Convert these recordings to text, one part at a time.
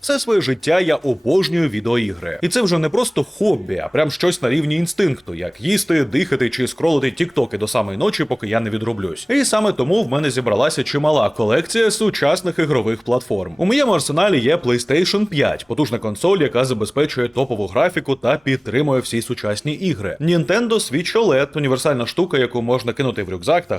Все своє життя я обожнюю відеоігри. І це вже не просто хобі, а прям щось на рівні інстинкту, як їсти, дихати чи скролити тіктоки до самої ночі, поки я не відроблюсь. І саме тому в мене зібралася чимала колекція сучасних ігрових платформ. У моєму арсеналі є PlayStation 5, потужна консоль, яка забезпечує топову графіку та підтримує всі сучасні ігри. Nintendo Switch OLED – універсальна штука, яку можна кинути в рюкзак та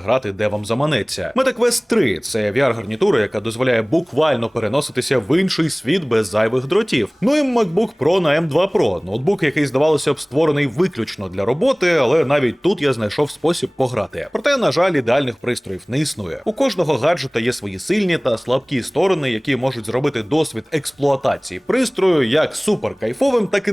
грати де вам заманеться. MetaQuest 3 – це VR-гарнітура, яка дозволяє буквально переноситися в інший світ без зайвих дротів. Ну і MacBook Pro на M2 Pro, ноутбук, який здавалося б створений виключно для роботи, але навіть тут я знайшов спосіб пограти. Проте, на жаль, ідеальних пристроїв не існує. У кожного гаджета є свої сильні та слабкі сторони, які можуть зробити досвід експлуатації пристрою як супер кайфовим, так і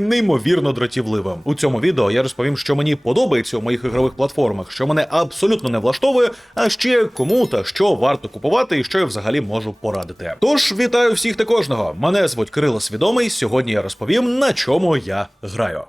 неймовірно дратівливим. У цьому відео я розповім, що мені подобається у моїх ігрових платформах, що мене абсолютно не влаштовує, а ще кому та що варто купувати і що я взагалі можу порадити. Тож вітаю всіх та кожного. Мене звуть Кирило Свідомий. Сьогодні я розповім, на чому я граю.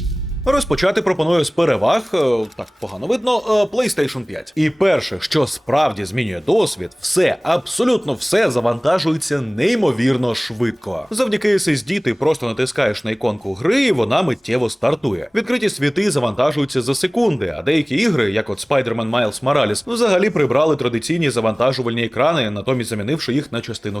Розпочати пропоную з переваг, е, так погано видно, е, PlayStation 5. І перше, що справді змінює досвід, все, абсолютно все завантажується неймовірно швидко. Завдяки SSD ти просто натискаєш на іконку гри, і вона миттєво стартує. Відкриті світи завантажуються за секунди, а деякі ігри, як от Spider-Man Miles Morales, взагалі прибрали традиційні завантажувальні екрани, натомість замінивши їх на частину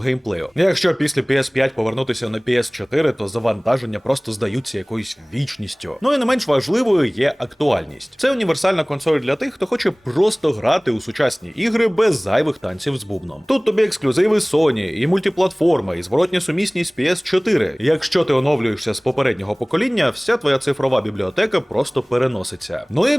геймплею. Якщо після PS5 повернутися на PS4, то завантаження просто здаються якоюсь вічністю. Ну і не менш важливою є актуальність. Це універсальна консоль для тих, хто хоче просто грати у сучасні ігри без зайвих танців з бубном. Тут тобі ексклюзиви Sony, і мультиплатформа, і зворотня сумісність PS4. Якщо ти оновлюєшся з попереднього покоління, вся твоя цифрова бібліотека просто переноситься. Ну і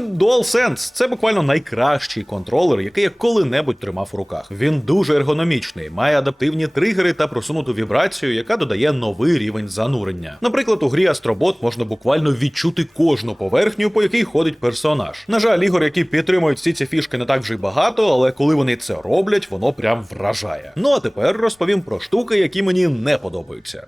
DualSense – це буквально найкращий контролер, який я коли-небудь тримав у руках. Він дуже ергономічний, має адаптивні тригери та просунуту вібрацію, яка додає новий рівень занурення. Наприклад, у грі Астробот можна буквально відчути кожну поверхню, по якій ходить персонаж. На жаль, ігор, які підтримують всі ці фішки, не так вже й багато, але коли вони це роблять, воно прям вражає. Ну а тепер розповім про штуки, які мені не подобаються.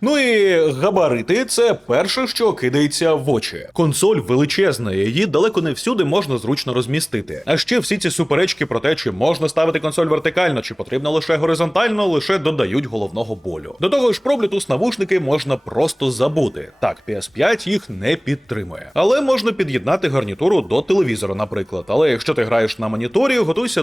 Ну і габарити це перше, що кидається в очі. Консоль величезна, її далеко не всюди можна зручно розмістити. А ще всі ці суперечки про те, чи можна ставити консоль вертикально, чи потрібно лише горизонтально, лише додають головного болю. До того ж, про Bluetooth навушники можна просто забути. Так, PS5 їх не підтримує. Але можна під'єднати гарнітуру до телевізора, наприклад. Але якщо ти граєш на моніторі, готуйся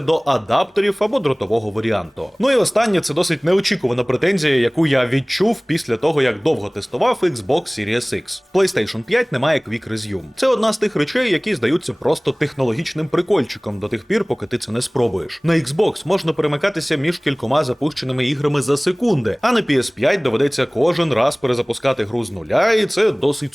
до адаптерів або дротового варіанту. Ну і останнє це досить неочікувана претензія, яку я відчув після того, як довго тестував Xbox Series X. В PlayStation 5 немає Quick Resume. Це одна з тих речей, які здаються просто технологічним прикольчиком до тих пір, поки ти це не спробуєш. На Xbox можна перемикатися між кількома запущеними іграми за секунди, а на PS5 доведеться кожен раз перезапускати гру з нуля, і це досить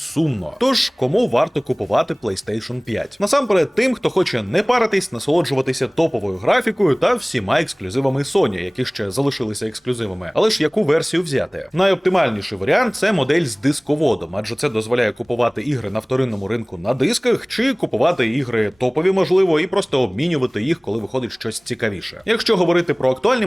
сумно. Тож кому варто купувати PlayStation 5? Насамперед, тим, хто хоче не паритись, насолоджуватися топовою графікою та всіма ексклюзивами Sony, які ще залишилися ексклюзивами. Але ж яку версію взяти? Найоптимальніший варіант це модель з дисководом, адже це дозволяє купувати ігри на вторинному ринку на дисках, чи купувати ігри топові, можливо, і просто обмінювати їх, коли виходить щось цікавіше. Якщо говорити про актуальні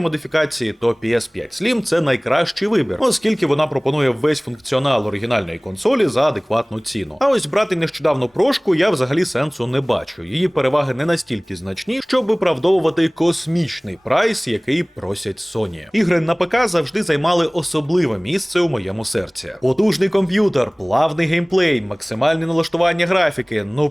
модифікації, то PS5 Slim це найкращий вибір, оскільки вона пропонує весь функціонал оригінальної консолі за адекватну ціну. А ось брати нещодавно прошку я взагалі сенсу не бачу. Її переваги не настільки значні, щоб виправдовувати космічний прайс, який просять Sony. Ігри на ПК завжди займали особливе місце у моєму серці. Потужний комп'ютер, плавний геймплей, максимальне налаштування графіки, ну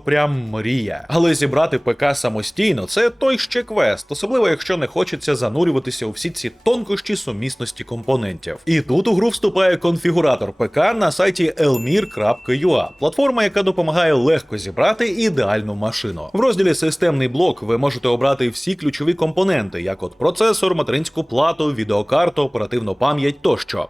прям мрія. Але зібрати ПК самостійно це той ще квест, особливо якщо не хочеться занурюватися у всі ці тонкощі сумісності компонентів. І тут у гру вступає конфігуратор ПК на сайті elmir.ua, платформа, яка допомагає легко зібрати ідеальну машину. В розділі Системний блок ви можете обрати всі ключові компоненти, як от процесор, материнську плату, відеокарту, оперативну пам'ять тощо.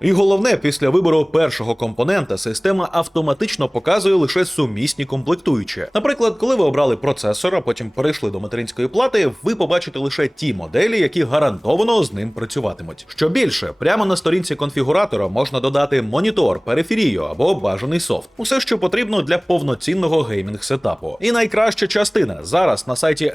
І головне, після вибору першого компонента система автоматично показує лише сумісні комплектуючі. Наприклад, коли ви обрали процесор, а потім перейшли до материнської плати, ви побачите лише ті моделі, які гарантовано з ним працюватимуть. Що більше, прямо на сторінці конфігуратора можна додати монітор, периферію або бажаний софт. Усе, що потрібно для повноцінного повноцінного геймінг сетапу. І найкраща частина зараз на сайті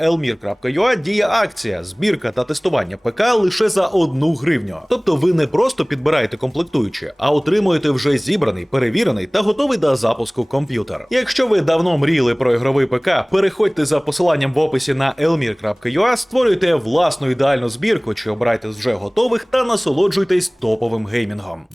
elmir.ua діє акція, збірка та тестування ПК лише за одну гривню. Тобто ви не просто підбираєте комплектуючі, а отримуєте вже зібраний, перевірений та готовий до запуску комп'ютер. Якщо ви давно мріяли про ігровий ПК, переходьте за посиланням в описі на elmir.ua, створюйте власну ідеальну збірку чи обирайте з вже готових та насолоджуйтесь топовим геймінгом.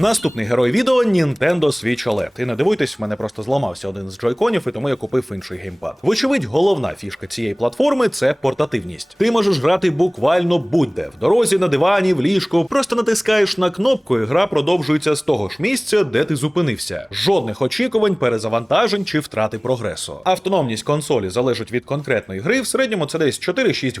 Наступний герой відео Nintendo Switch OLED. І не дивуйтесь, в мене просто зламався один з джойконів, і тому я купив інший геймпад. Вочевидь, головна фішка цієї платформи це портативність. Ти можеш грати буквально будь-де в дорозі, на дивані, в ліжку. Просто натискаєш на кнопку, і гра продовжується з того ж місця, де ти зупинився. Жодних очікувань, перезавантажень чи втрати прогресу. Автономність консолі залежить від конкретної гри. В середньому це десь 4-6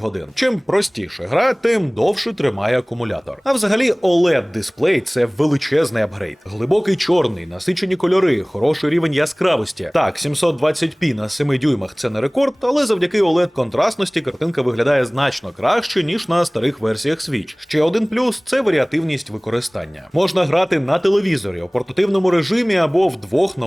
годин. Чим простіше гра, тим довше тримає акумулятор. А взагалі, oled дисплей це величезний апгрейд. Глибокий чорний, насичені кольори, хороший рівень яскравості. Так, 720p на 7 дюймах це не рекорд, але завдяки oled контрастності картинка виглядає значно краще, ніж на старих версіях Switch. Ще один плюс це варіативність використання. Можна грати на телевізорі у портативному режимі або вдвох на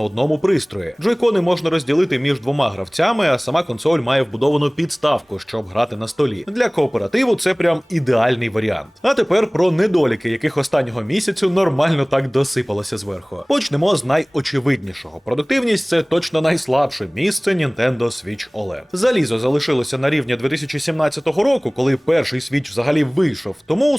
одному пристрої. Джойкони можна розділити між двома гравцями, а сама консоль має вбудовану підставку, щоб грати на столі. Для кооперативу це прям ідеальний варіант. А тепер про недоліки, яких останнього місяцю нормально так досипалося зверху. Почнемо з найочевиднішого. Продуктивність це точно найслабше місце Nintendo Switch OLED. Залізо залишилося на рівні 2017 року, коли перший Switch взагалі вийшов. Тому у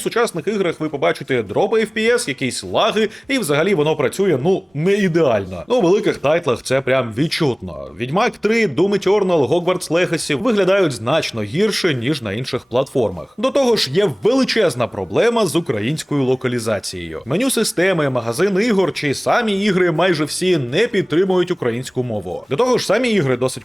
сучасних іграх ви побачите дропи FPS, якісь лаги, і взагалі воно працює ну не ідеально. Ну, у великих тайтлах це прям відчутно. Відьмак 3, Doom Eternal, Hogwarts Legacy виглядають значно гірше, ніж на інших платформах. До того ж, є величезна проблема з українською локалізацією. Меню системи, магазин ігор чи самі ігри майже всі не підтримують українську мову. До того ж, самі ігри досить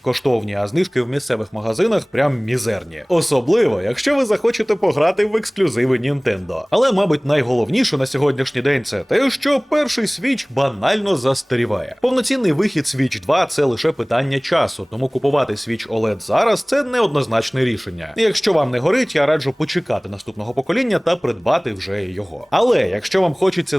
коштовні, а знижки в місцевих магазинах прям мізерні. Особливо, якщо ви захочете пограти в ексклюзиви Nintendo. Але, мабуть, найголовніше на сьогоднішній день це те, що перший Switch банально застаріває. Повноцінний вихід Switch 2 це лише питання часу, тому купувати Switch OLED зараз це неоднозначне рішення. І Якщо вам не горить, я раджу почекати наступного покоління та придбати вже його. Але якщо вам хочеться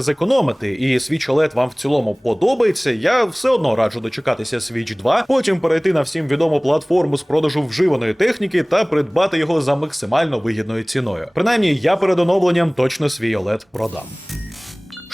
зекономити і Switch OLED вам в цілому подобається, я все одно раджу дочекатися Switch 2, потім перейти на всім відому платформу з продажу вживаної техніки та придбати його за максимально вигідною ціною. Принаймні, я перед оновленням точно свій OLED продам.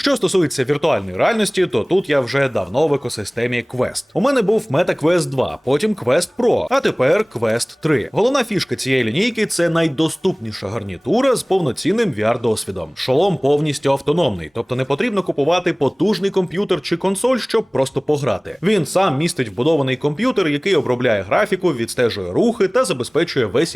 Що стосується віртуальної реальності, то тут я вже давно в екосистемі Quest. У мене був Meta Quest 2, потім Quest Pro, а тепер Quest 3. Головна фішка цієї лінійки це найдоступніша гарнітура з повноцінним VR-досвідом. Шолом повністю автономний, тобто не потрібно купувати потужний комп'ютер чи консоль, щоб просто пограти. Він сам містить вбудований комп'ютер, який обробляє графіку, відстежує рухи та забезпечує весь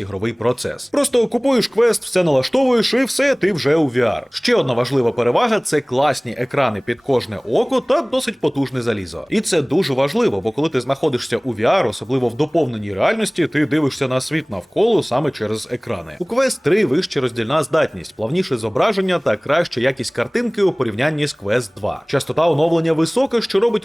ігровий процес. Просто купуєш Quest, все налаштовуєш і все, ти вже у VR. Ще одна важлива перевага це класні екрани під кожне око та досить потужне залізо. І це дуже важливо, бо коли ти знаходишся у VR, особливо в доповненій реальності, ти дивишся на світ навколо саме через екрани. У Quest 3 вища роздільна здатність, плавніше зображення та краща якість картинки у порівнянні з Quest 2. Частота оновлення висока, що робить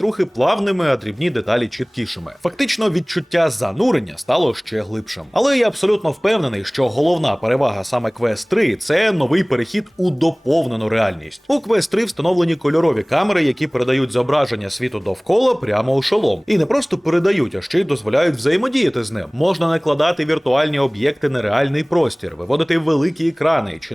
рухи плавними, а дрібні деталі чіткішими. Фактично, відчуття занурення стало ще глибшим. Але я абсолютно впевнений, що головна перевага саме Quest 3 це новий перехід у доповнену реальність. У Quest 3 встановлені кольорові камери, які передають зображення світу довкола прямо у шолом. І не просто передають, а ще й дозволяють взаємодіяти з ним. Можна накладати віртуальні об'єкти на реальний простір, виводити великі екрани чи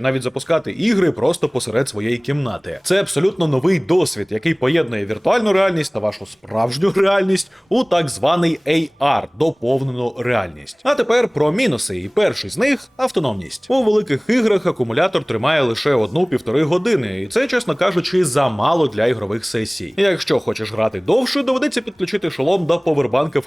навіть запускати ігри просто посеред своєї кімнати. Це абсолютно новий досвід, який поєднує віртуальну реальність та вашу справжню реальність у так званий AR доповнену реальність. А тепер про мінуси. І перший з них автономність. У великих іграх акумулятор тримає лише одну-півтори години, і це, чесно кажучи, замало для ігрових сесій. Якщо хочеш грати довше, доведеться підключити шолом до повербанка в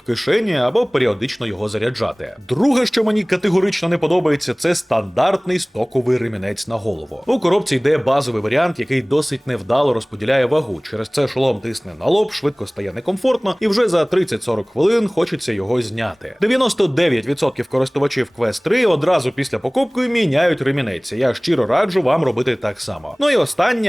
кишені або періодично його заряджати. Друге, що мені категорично не подобається, це стандартний стоковий ремінець на голову. У коробці йде базовий варіант, який досить невдало розподіляє вагу. Через це шолом тисне на лоб, швидко стає некомфортно, і вже за 30-40 хвилин хочеться його зняти. 99% користувачів Quest 3 одразу після покупки міняють ремінець. Я щиро раджу вам робити так само. Ну і останнє,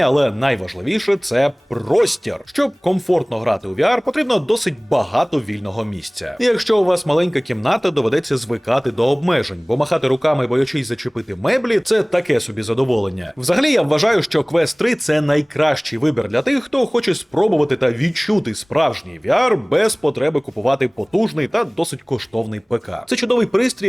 але найважливіше найважливіше це простір. Щоб комфортно грати у VR, потрібно досить багато вільного місця. І якщо у вас маленька кімната, доведеться звикати до обмежень, бо махати руками, боячись зачепити меблі, це таке собі задоволення. Взагалі, я вважаю, що Quest 3 це найкращий вибір для тих, хто хоче спробувати та відчути справжній VR без потреби купувати потужний та досить коштовний ПК. Це чудовий пристрій,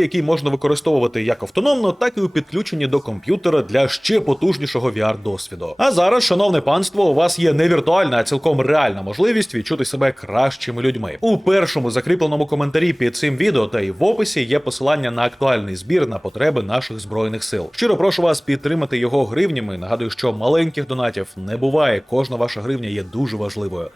який можна використовувати як автономно, так і у підключенні до комп'ютера для ще потужнішого VR досвіду. А зараз, шановне панство, у вас є не віртуальна, а цілком реальна можливість відчути себе кращими людьми. У першому закріпленому коментарі під цим відео та й в описі є посилання на актуальний збір на потреби наших збройних сил. Щиро прошу вас підтримати його гривнями. Нагадую, що маленьких донатів не буває. Кожна ваша гривня є дуже важливою.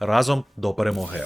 Разом до перемоги.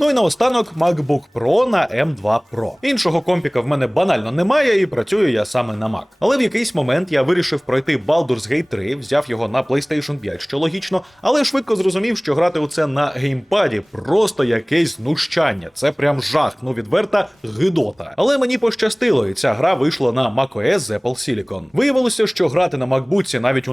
Ну і наостанок MacBook Pro на M2 Pro. Іншого компіка в мене банально немає, і працюю я саме на Mac. Але в якийсь момент я вирішив пройти Baldur's Gate 3, взяв його на PlayStation 5, що логічно, але швидко зрозумів, що грати у це на геймпаді просто якесь знущання. Це прям жах, ну відверта гидота. Але мені пощастило, і ця гра вийшла на macOS з Apple Silicon. Виявилося, що грати на MacBook навіть у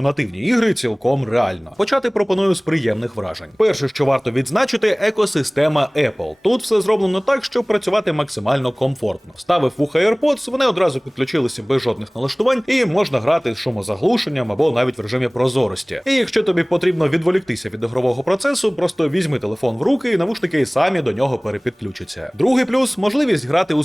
нативні ігри цілком реально. Почати пропоную з приємних вражень. Перше, що варто відзначити, екосистема Apple. Тут все зроблено так, щоб працювати максимально комфортно. Ставив вуха AirPods, вони одразу підключилися без жодних налаштувань, і можна грати з шумозаглушенням або навіть в режимі прозорості. І якщо тобі потрібно відволіктися від ігрового процесу, просто візьми телефон в руки, і навушники самі до нього перепідключаться. Другий плюс можливість грати у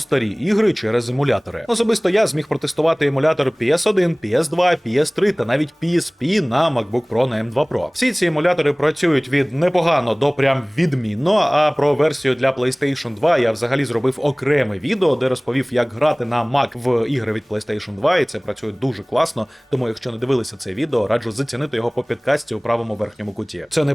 старі ігри через емулятори. Особисто я зміг протестувати емулятор PS1, PS2, PS3 та навіть PSP на MacBook Pro на M2 Pro. Всі ці емулятори працюють від непогано до прям відмінно. А про версію для PlayStation 2 я взагалі зробив окреме відео, де розповів, як грати на Mac в ігри від PlayStation 2, і це працює дуже класно. Тому, якщо не дивилися це відео, раджу зацінити його по підкасті у правому верхньому куті. Це не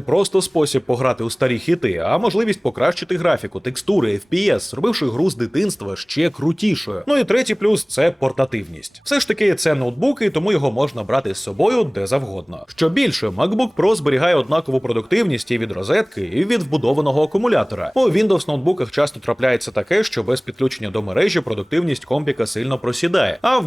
просто спосіб пограти у старі хіти, а можливість покращити графіку, текстури, FPS, зробивши гру з дитинства ще крутішою. Ну і третій плюс це портативність. Все ж таки, це ноутбуки, тому його можна брати з собою де завгодно. Що більше, MacBook Pro зберігає однакову продуктивність і від розетки, і від вбудованого акумулятора. У Windows ноутбуках часто трапляється таке, що без підключення до мережі продуктивність компіка сильно просідає, а в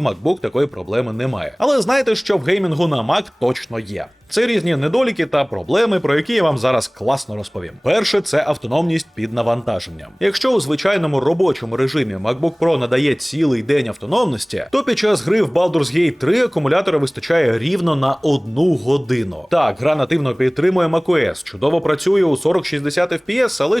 MacBook такої проблеми немає. Але знаєте, що в геймінгу на Mac точно є. Це різні недоліки та проблеми, про які я вам зараз класно розповім. Перше це автономність під навантаженням. Якщо у звичайному робочому режимі MacBook Pro надає цілий день автономності, то під час гри в Baldur's Gate 3 акумулятора вистачає рівно на одну годину. Так, гра нативно підтримує macOS, чудово працює у 40-60 FPS, але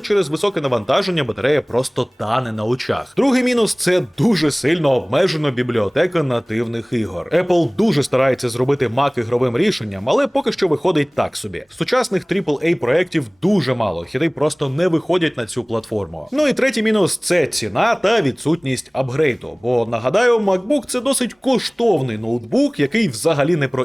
через високе навантаження батарея просто тане на очах. Другий мінус це дуже сильно обмежена бібліотека нативних ігор. Apple дуже старається зробити Mac ігровим рішенням, але що виходить так собі. Сучасних AAA проєктів дуже мало, хіти просто не виходять на цю платформу. Ну і третій мінус це ціна та відсутність апгрейду. Бо нагадаю, MacBook це досить коштовний ноутбук, який взагалі не про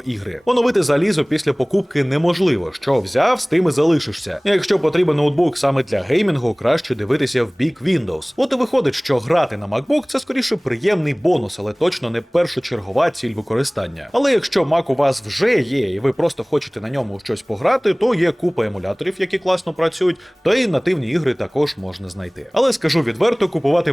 ігри. Оновити залізо після покупки неможливо. Що взяв, з тим і залишишся. Якщо потрібен ноутбук саме для геймінгу, краще дивитися в бік Windows. От і виходить, що грати на MacBook це скоріше приємний бонус, але точно не першочергова ціль використання. Але якщо Mac у вас вже є, і ви просто хочете на ньому щось пограти, то є купа емуляторів, які класно працюють, та й нативні ігри також можна знайти. Але скажу відверто, купувати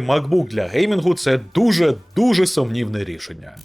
MacBook для геймінгу це дуже дуже сумнівне рішення.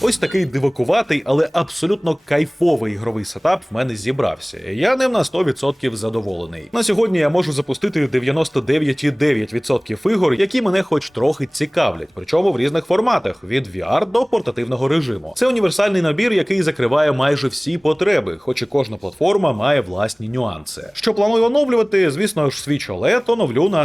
Ось такий дивакуватий, але абсолютно кайфовий ігровий сетап в мене зібрався. Я ним на 100% задоволений. На сьогодні я можу запустити 99,9% ігор, які мене хоч трохи цікавлять, причому в різних форматах від VR до портативного режиму. Це універсальний набір, який закриває майже всі потреби, хоч і кожна платформа має власні нюанси. Що планую оновлювати, звісно ж, Switch OLED оновлю на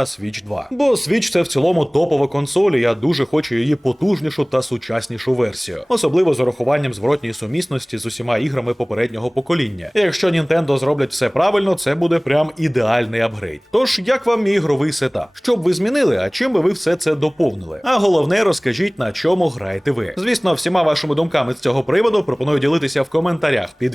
Switch 2. Бо Switch це в цілому топова консоль, і я дуже хочу її потужнішу та сучаснішу версію особливо з урахуванням зворотньої сумісності з усіма іграми попереднього покоління. І якщо Nintendo зроблять все правильно, це буде прям ідеальний апгрейд. Тож, як вам мій ігровий сетап? Що б ви змінили, а чим би ви все це доповнили? А головне, розкажіть, на чому граєте ви. Звісно, всіма вашими думками з цього приводу пропоную ділитися в коментарях під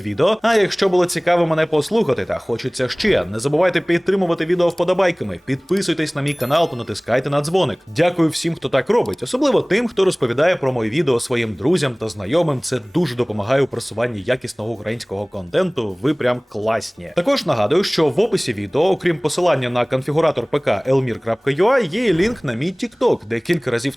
відео. А якщо було цікаво мене послухати та хочеться ще, не забувайте підтримувати відео вподобайками, підписуйтесь на мій канал та натискайте на дзвоник. Дякую всім, хто так робить, особливо тим, хто розповідає про мої відео своїм друзям та знайомим. Це дуже допомагає у просуванні якісного українського контенту. Ви прям класні. Також нагадую, що в описі відео, окрім посилання на конфігуратор ПК elmir.ua, є лінк на мій TikTok, де кілька разів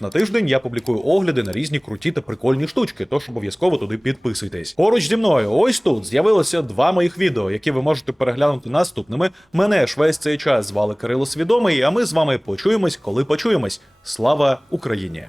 на тиждень я публікую огляди на різні круті та прикольні штучки. Тож обов'язково туди підписуйтесь. Поруч зі мною, ось тут з'явилося два моїх відео, які ви можете переглянути наступними. Мене ж весь цей час звали Кирило Свідомий, а ми з вами почуємось, коли почуємось. Слава Україні!